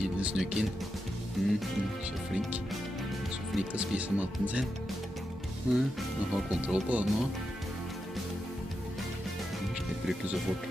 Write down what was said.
ungene snuke inn. Mm, mm, så flink. Så flink til å spise maten sin. Mm, har kontroll på det nå. Slipper ikke så fort.